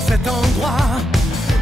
cet endroit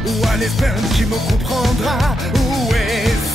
Où à l'espèce qui me comprendra Où est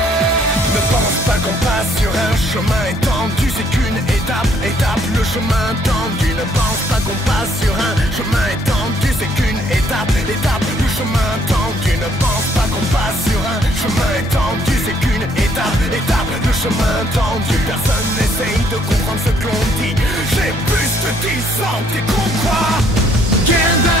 sur un chemin étendu, c'est qu'une étape, étape, le chemin tendu. Ne pense pas qu'on passe sur un chemin étendu, c'est qu'une étape, étape, le chemin tendu. Ne pense pas qu'on passe sur un chemin étendu, c'est qu'une étape, étape, le chemin tendu. Personne n'essaye de comprendre ce qu'on dit. J'ai plus de 10 ans, t'es con quoi?